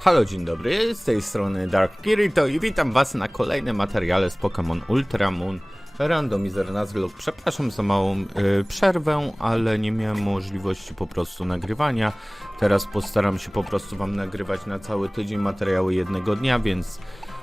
Halo, dzień dobry, z tej strony Dark Kirito i witam was na kolejnym materiale z Pokémon Ultra Moon Randomizer Nuzlocke. Przepraszam za małą y, przerwę, ale nie miałem możliwości po prostu nagrywania. Teraz postaram się po prostu wam nagrywać na cały tydzień materiały jednego dnia, więc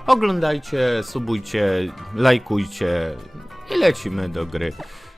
oglądajcie, subujcie, lajkujcie i lecimy do gry.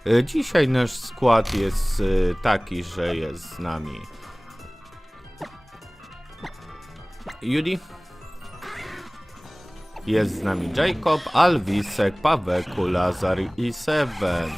Y, dzisiaj nasz skład jest y, taki, że jest z nami Judy. Jest z nami Jacob, Alwisek, Paweku, Lazar i Seven.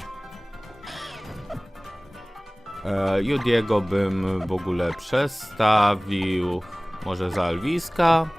E, Judiego bym w ogóle przestawił może za Alwiska.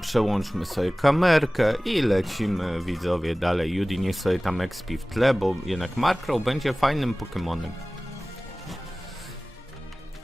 Przełączmy sobie kamerkę i lecimy widzowie dalej. Judy niech sobie tam expi w tle, bo jednak Markrow będzie fajnym Pokemonem.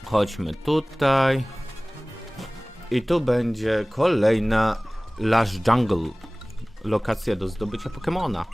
Chodźmy tutaj. I tu będzie kolejna Lush Jungle. Lokacja do zdobycia Pokemona.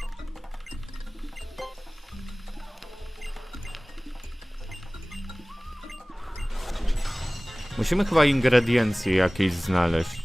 Musimy chyba ingrediencje jakieś znaleźć.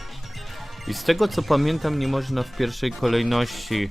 I z tego co pamiętam nie można w pierwszej kolejności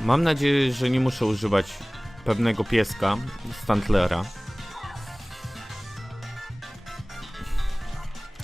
Mam nadzieję, że nie muszę używać pewnego pieska, Stantlera.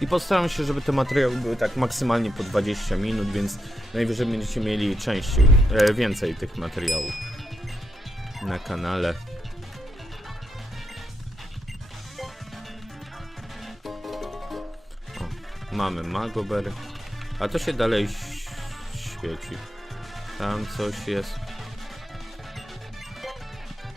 I postaram się, żeby te materiały były tak maksymalnie po 20 minut, więc najwyżej będziecie mieli częściej, e, więcej tych materiałów na kanale. O, mamy Magober, a to się dalej świeci. Tam coś jest.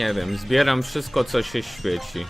Nie wiem, zbieram wszystko, co się świeci.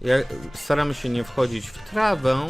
Ja staramy się nie wchodzić w trawę.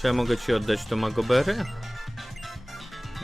Czy ja mogę ci oddać to magobery?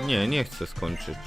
Nie, nie chcę skończyć.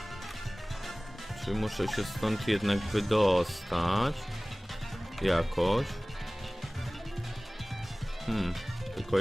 Czy muszę się stąd jednak wydostać? Jakoś. Hmm, tylko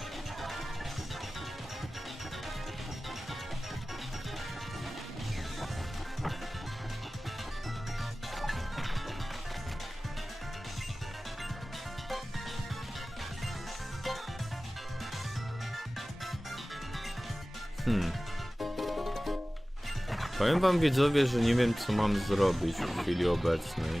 Powiem wam widzowie, że nie wiem co mam zrobić w chwili obecnej.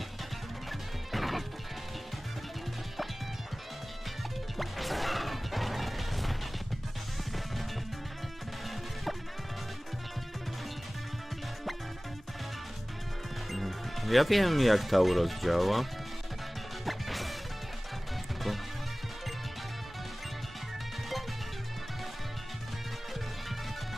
Ja wiem jak Tauros działa.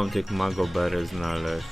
Mam tych magobery znaleźć?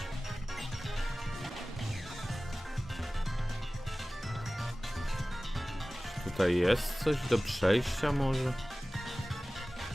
Tutaj jest coś do przejścia może?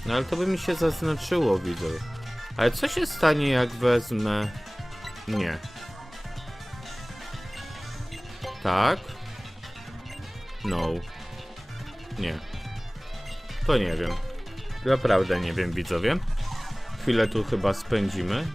No ale to by mi się zaznaczyło, widzę. Ale co się stanie jak wezmę... Nie. Tak? No. Nie. To nie wiem. Naprawdę nie wiem, widzowie. Chwilę tu chyba spędzimy.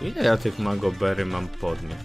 Ile ja tych magobery mam podnieść?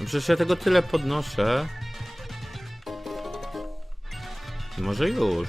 No Przecież ja tego tyle podnoszę. Może już.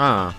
A.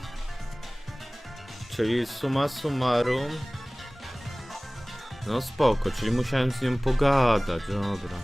Czy czyli summa summarum. No spoko, czyli musiałem z nią pogadać, dobra.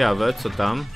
Kiawę, co tam?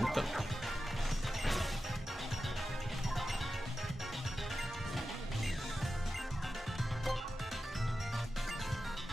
No.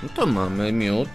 No to mamy miód.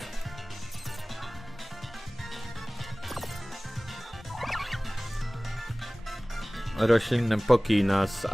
Roślinne poki nas e,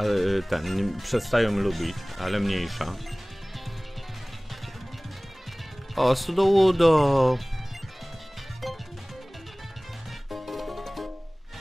ten przestają lubić, ale mniejsza. O, Sudoudo!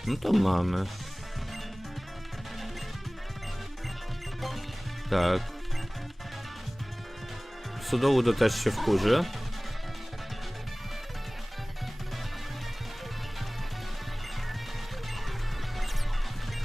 No to mamy. Tak. Sudoudo też się wkurzy.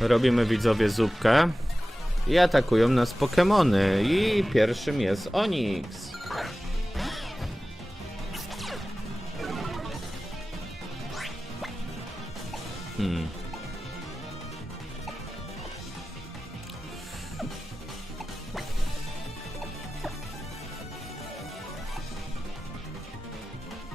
Robimy widzowie zupkę. I atakują nas Pokemony. I pierwszym jest Onix.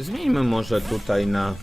Zmieńmy może tutaj na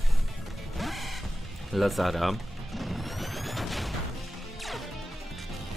Lazara.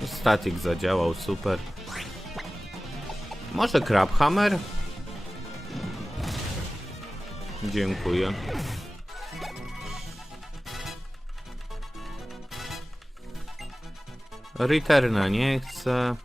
Statik zadziałał, super. Może Crabhammer? Dziękuję. Returna nie chcę.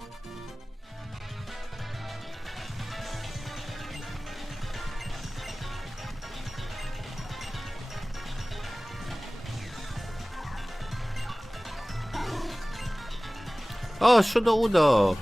O, Shudo Udo!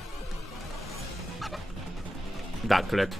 Ducklet.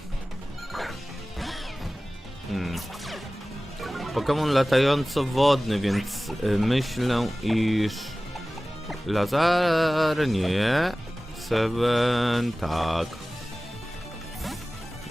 Hmm. Pokémon latająco-wodny, więc y, myślę, iż... Lazar nie. Seven, tak.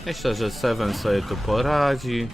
Myślę, że Seven sobie tu poradzi.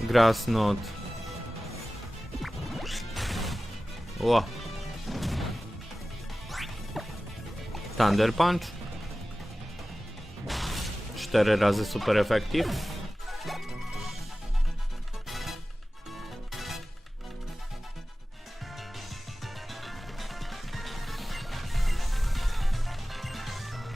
Grassnot. Ła. Thunder Punch. Cztery razy super effective.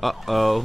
Uh-oh.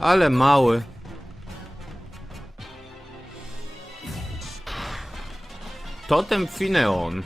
Ale mały. Totem Fineon.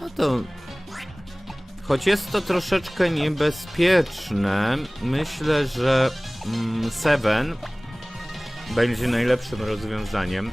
No to... Choć jest to troszeczkę niebezpieczne, myślę, że mm, Seven będzie najlepszym rozwiązaniem.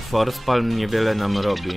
Force Palm niewiele nam robi.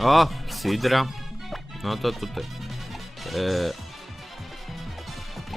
O, Sidra. No to tutaj. E,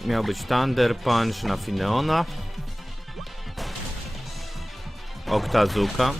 miał być Thunder Punch na Fineona. Oktazuka.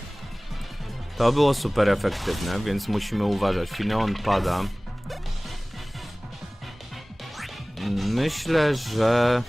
To było super efektywne, więc musimy uważać. Fineon pada. Myślę, że...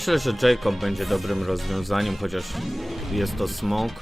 Myślę, że Jacob będzie dobrym rozwiązaniem, chociaż jest to smoke.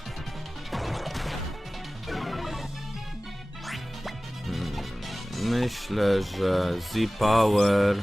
Hmm, Myślę, że Z-Power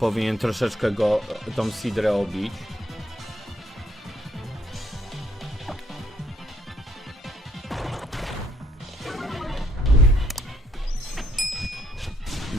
powinien troszeczkę go, tą Sidrę obić.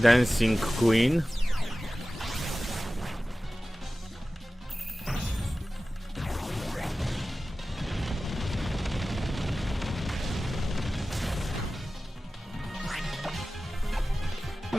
Dancing Queen.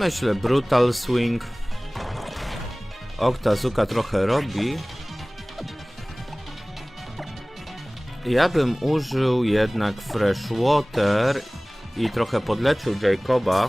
Myślę Brutal Swing. Oktazuka trochę robi. Ja bym użył jednak Fresh Water i trochę podleczył Jacoba.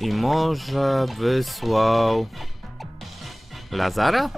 I może wysłał Lazara?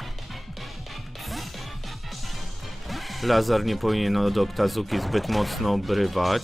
Lazar nie powinien od Oktazuki zbyt mocno obrywać.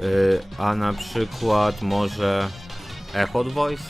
Yy, a na przykład może Echo Voice?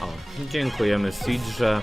O, dziękujemy Siege.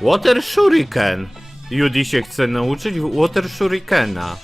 Water Shuriken! Judy się chce nauczyć Water Shurikena.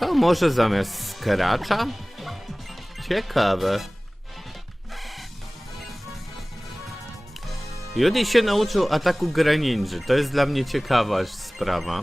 To może zamiast Scratcha? Ciekawe. Judy się nauczył ataku Greninja. To jest dla mnie ciekawa sprawa.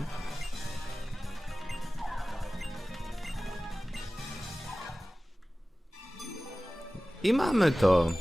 I mamy to.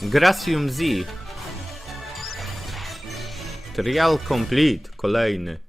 Gracium Z. Trial complete. Kolejny.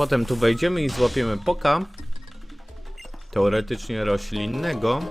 Potem tu wejdziemy i złapiemy poka. Teoretycznie roślinnego.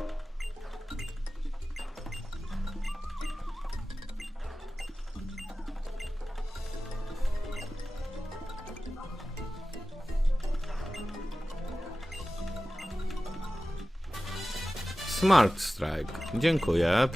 Smart Strike. Dziękuję,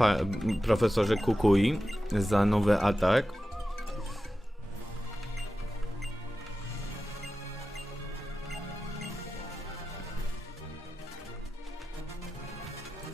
profesorze Kukui, za nowy atak.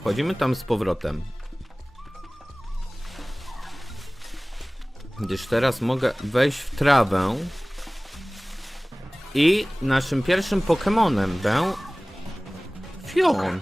Wchodzimy tam z powrotem. Gdyż teraz mogę wejść w trawę. I naszym pierwszym Pokemonem był Fion.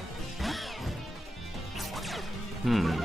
Hmm.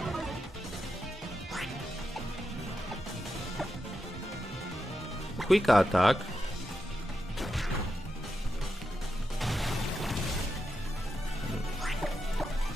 Quick attack.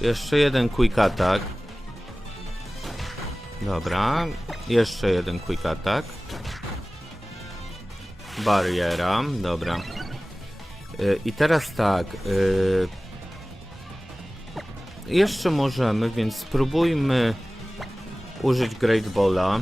Jeszcze jeden quick attack. Dobra, jeszcze jeden quick attack. Bariera, dobra. Y, I teraz tak. y, jeszcze możemy, więc spróbujmy użyć Great Balla.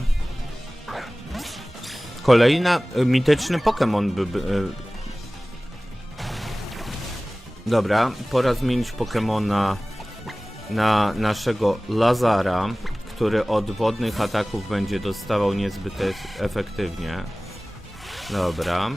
Kolejna y, mityczny Pokémon by, by. Dobra, pora zmienić Pokémona na naszego Lazara, który od wodnych ataków będzie dostawał niezbyt ef- efektywnie. Dobra.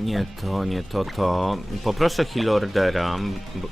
Nie to, nie to, to. Poproszę heal ordera. bo-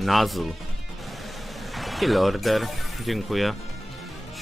Nazl. Heal order. Dziękuję.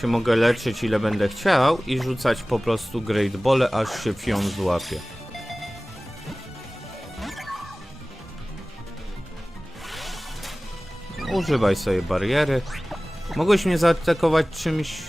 Się mogę leczyć ile będę chciał i rzucać po prostu Great Ball, aż się Fion złapie. Używaj sobie bariery. Mogłeś mnie zaatakować czymś...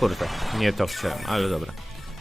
Kurde, nie to chciałem, ale dobra.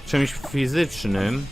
Czymś fizycznym.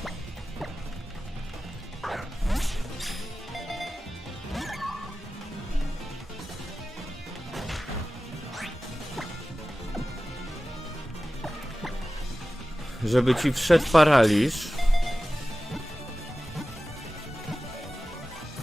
Żeby ci wszedł paraliż.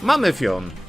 Mamy Fion.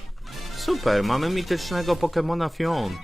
Super, mamy mitycznego Pokemona Fion.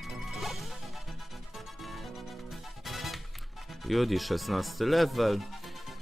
Judy 16 level.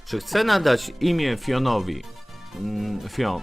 Czy chcę nadać imię Fionowi? Mm, Fion.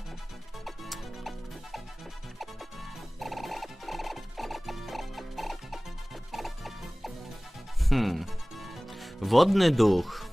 Hmm. Wodny duch.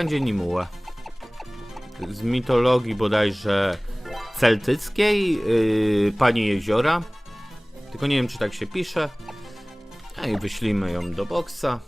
Będzie Nimue. Z mitologii bodajże celtyckiej, yy, Pani Jeziora. Tylko nie wiem, czy tak się pisze. A i wyślijmy ją do boksa.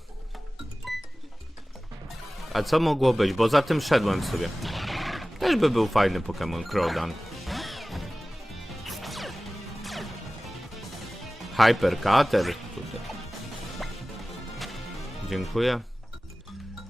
A co mogło być? Bo za tym szedłem sobie. Też by był fajny Pokémon Crowdan. Hyper Cutter. Kurde. Dziękuję.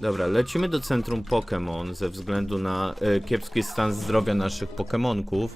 Dobra, lecimy do centrum Pokémon ze względu na e, kiepski stan zdrowia naszych Pokémonków.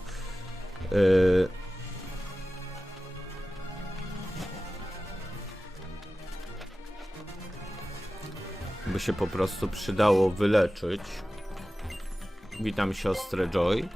E, by się po prostu przydało wyleczyć. Witam siostrę Joy.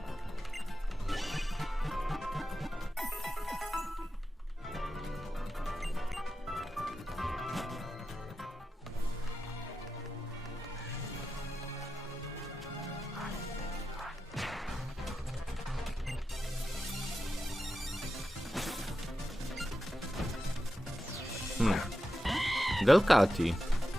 Delcati.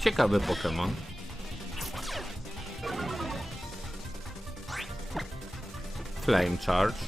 Ciekawy Pokémon. Flame Charge.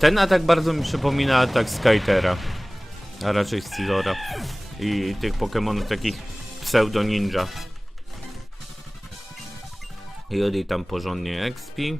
Ten atak bardzo mi przypomina atak Skytera, a raczej Steelora i tych Pokémonów takich pseudo ninja. I od jej tam porządnie expi.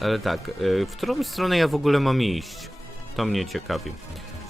Ale tak, y, w którą stronę ja w ogóle mam iść? To mnie ciekawi.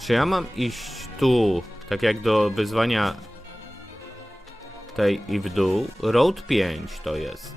Czy ja mam iść tu, tak jak do wyzwania tej i w dół? Road 5 to jest.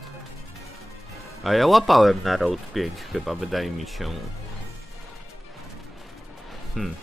A ja łapałem na Road 5 chyba, wydaje mi się. Hmm.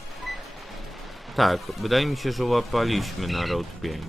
Tak, wydaje mi się, że łapaliśmy na Road 5.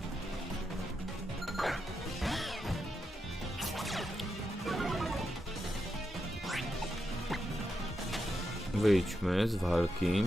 Wyjdźmy z walki.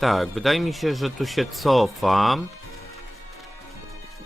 Tak, wydaje mi się, że tu się cofam.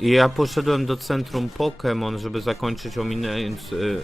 I ja poszedłem do centrum Pokémon, żeby zakończyć ominąć... Y...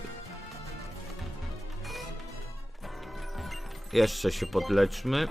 Jeszcze się podleczmy.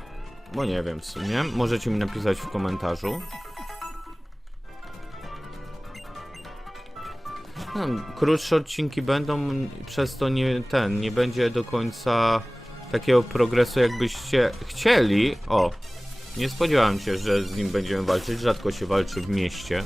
Bo nie wiem w sumie. Możecie mi napisać w komentarzu. No, krótsze odcinki będą, przez to nie ten, nie będzie do końca takiego progresu jakbyście chcieli. O, nie spodziewałem się, że z nim będziemy walczyć. Rzadko się walczy w mieście.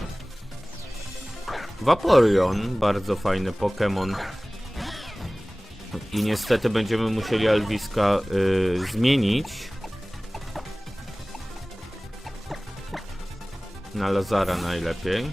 Vaporeon, bardzo fajny Pokémon. I niestety będziemy musieli Alwiska y, zmienić. Na Lazara najlepiej.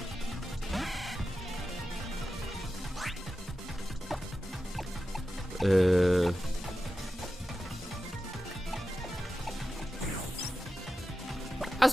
Yy...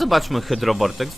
zobaczmy Hydrovortex.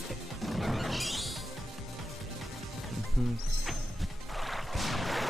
Mhm.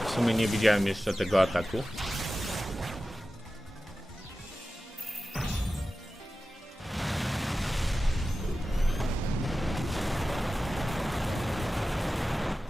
W sumie nie widziałem jeszcze tego ataku.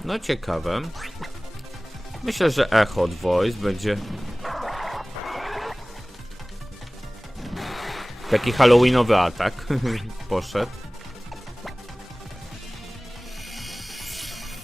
No ciekawe. Myślę, że Echo Voice będzie Taki halloweenowy atak poszedł.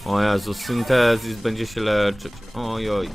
O Jezu, syntezis będzie się leczyć. Oj, oj.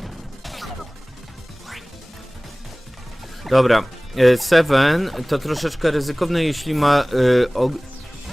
Dobra, e, Seven to troszeczkę ryzykowne, jeśli ma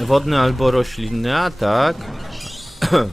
y, wodny albo roślinny atak.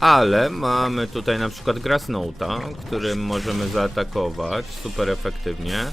Ale mamy tutaj na przykład Grassnota, którym możemy zaatakować super efektywnie.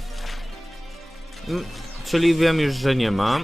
Mm, Czyli wiem już, że nie ma.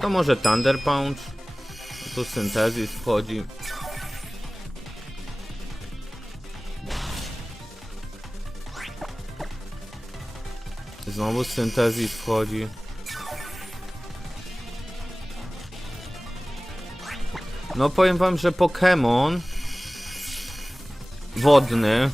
To może Thunder Punch. Tu syntezis wchodzi. Znowu syntezis wchodzi. No powiem wam, że Pokémon wodny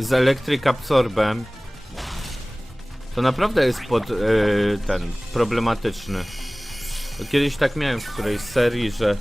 z Electric Absorbem to naprawdę jest pod yy, ten problematyczny. Kiedyś tak miałem w którejś serii, że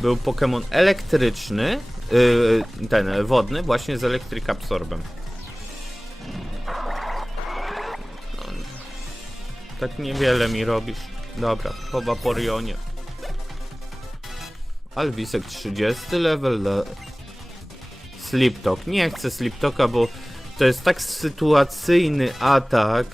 był Pokémon elektryczny, yy, ten wodny, właśnie z Electric Absorbem. Tak niewiele mi robisz. Dobra, po Vaporionie. Alwisek 30 level. Le... Sleep Talk. Nie chcę Sleep Talka, bo to jest tak sytuacyjny atak.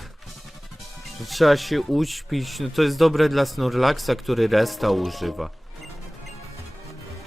Że Trzeba się uśpić. No to jest dobre dla Snorlaxa, który resta używa.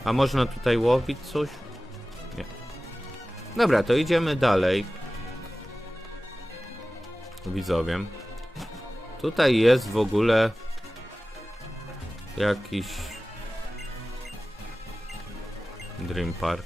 A można tutaj łowić coś? Nie. Dobra, to idziemy dalej. Widzowie. Tutaj jest w ogóle jakiś Dream Park.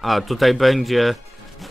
A, tutaj będzie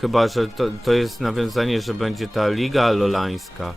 chyba, że to, to jest nawiązanie, że będzie ta Liga Lolańska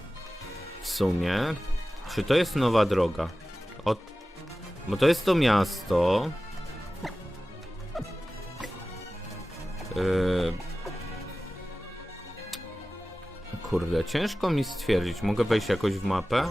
w sumie. Czy to jest nowa droga? O, bo to jest to miasto. Yy... Kurde, ciężko mi stwierdzić. Mogę wejść jakoś w mapę?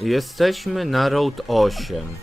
Jesteśmy na Road 8.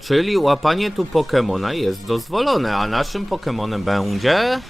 Czyli łapanie tu Pokemona jest dozwolone, a naszym Pokemonem będzie...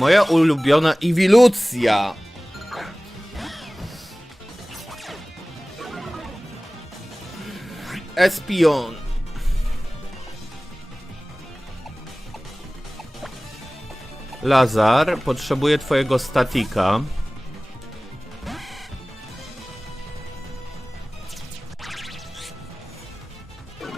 Moja ulubiona Ewilucja! Espion! Lazar, potrzebuję twojego statika.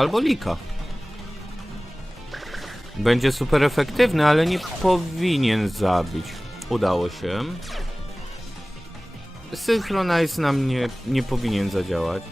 Albo Lika. Będzie super efektywny, ale nie powinien zabić. Udało się. Synchronize na mnie nie powinien zadziałać.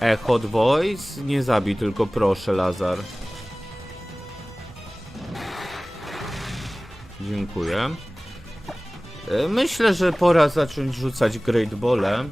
Echo Voice? Nie zabij, tylko proszę, Lazar. Dziękuję. E, Myślę, że pora zacząć rzucać Great Ballem.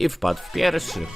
I wpadł w pierwszy.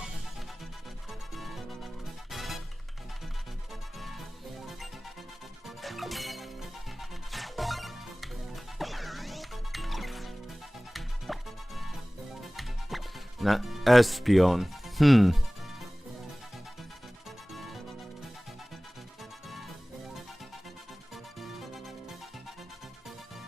Na Espion. Hmm.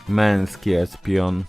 Męski Espion.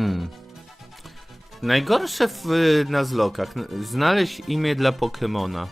Hmm. Najgorsze w, na zlokach. n- Znaleźć imię dla Pokemona.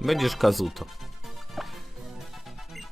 Będziesz Kazuto.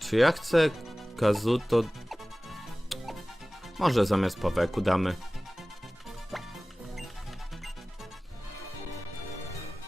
Czy ja chcę Kazuto? Może zamiast Paweku damy.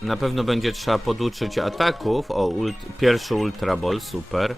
Na pewno będzie trzeba poduczyć ataków. O, ult pierwszy Ultra Ball, super.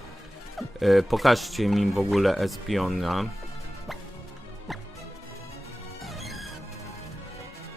Yy, pokażcie mi w ogóle Espiona.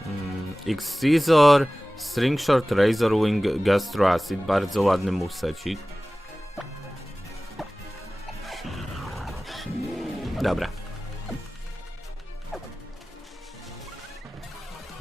Mm, X-Scissor, String Short, Razor Wing, Gastro Acid. Bardzo ładny musecik. Dobra.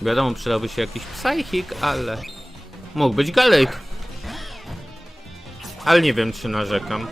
Wiadomo, przydałby się jakiś Psychic, ale... Mógł być Galek. Ale nie wiem, czy narzekam.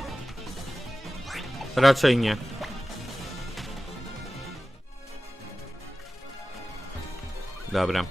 Raczej nie. Dobra.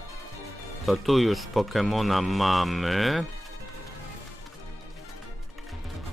To tu już Pokemona mamy.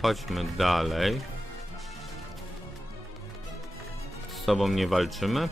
Chodźmy dalej. Z tobą nie walczymy.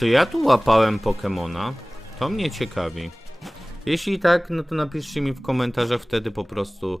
Czy ja tu łapałem Pokemona? To mnie ciekawi. Jeśli tak, no to napiszcie mi w komentarzach, wtedy po prostu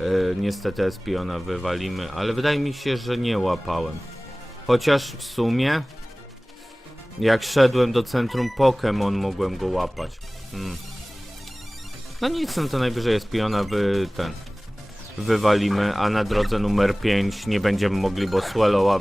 e, niestety Espiona wywalimy, ale wydaje mi się, że nie łapałem. Chociaż w sumie, jak szedłem do centrum Pokémon, mogłem go łapać. Hmm. No nic, no to najwyżej Espiona wy ten wywalimy, a na drodze numer 5 nie będziemy mogli, bo Swallowa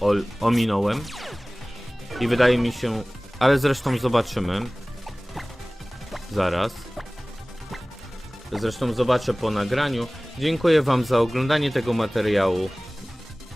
o- ominąłem. I wydaje mi się, ale zresztą zobaczymy. Zaraz. Zresztą zobaczę po nagraniu. Dziękuję Wam za oglądanie tego materiału.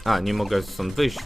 A, nie mogę stąd wyjść.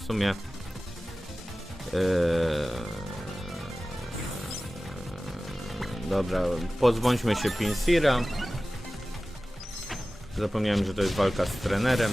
W sumie. Eee... Dobra, pozbądźmy się Pinsira. Zapomniałem, że to jest walka z trenerem.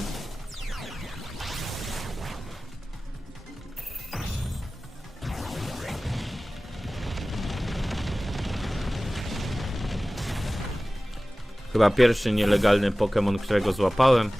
Chyba pierwszy nielegalny Pokémon, którego złapałem.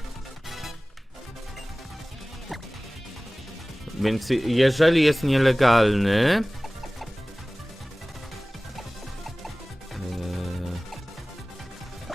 Więc jeżeli jest nielegalny... Eee,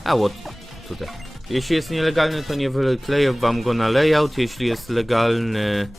A, what? Tutaj. Jeśli jest nielegalny, to nie wykleję wam go na layout. Jeśli jest legalny,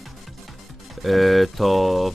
e, to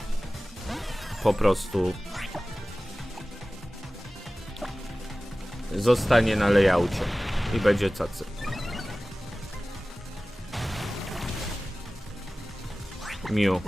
po prostu zostanie na layoutie i będzie cacy. Miu.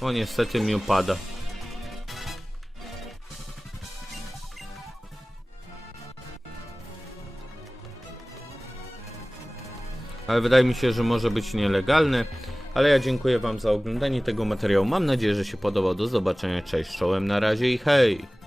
O niestety Miu pada. ale wydaje mi się, że może być nielegalny. Ale ja dziękuję Wam za oglądanie tego materiału. Mam nadzieję, że się podobał. Do zobaczenia. Cześć, czołem, na razie i hej!